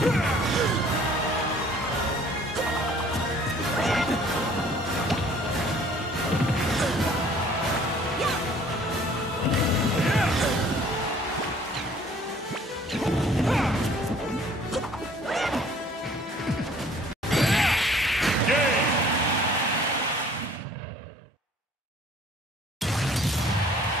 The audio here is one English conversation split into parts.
Yeah!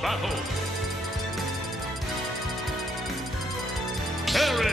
Battle. Terry.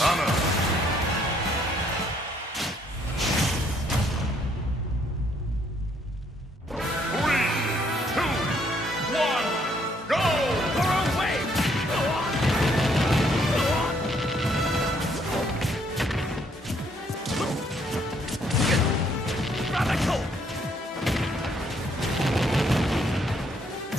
Anna.